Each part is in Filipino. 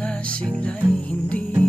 na sila'y hindi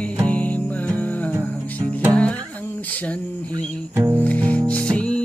problema sila ang sanhi. Sino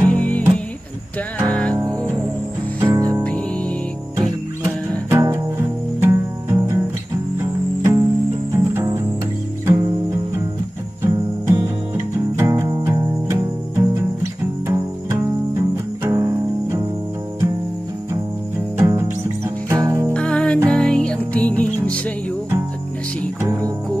sa'yo At nasiguro ko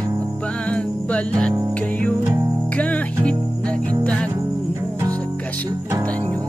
Mapagbalat kayo Kahit na itago mo Sa kasubutan nyo.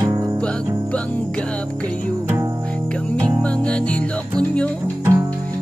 Mapagpanggap kayo Kaming mga niloko nyo.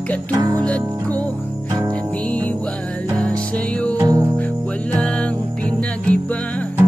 Katulad ko Naniwala sa'yo Walang pinag-iba.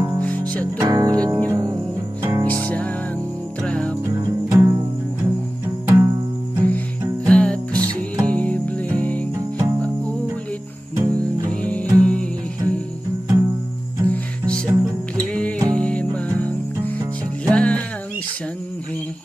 ng sanhi.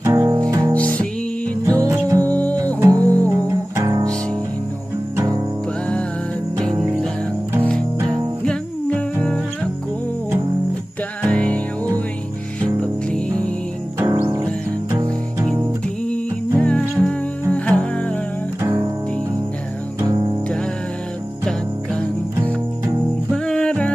Sino